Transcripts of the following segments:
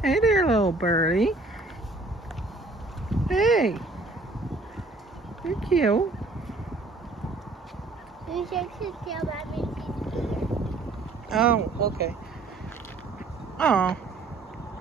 Hey there, little birdie. Hey. You're cute. You. Oh, okay. Oh.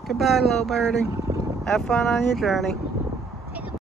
Goodbye, little birdie. Have fun on your journey.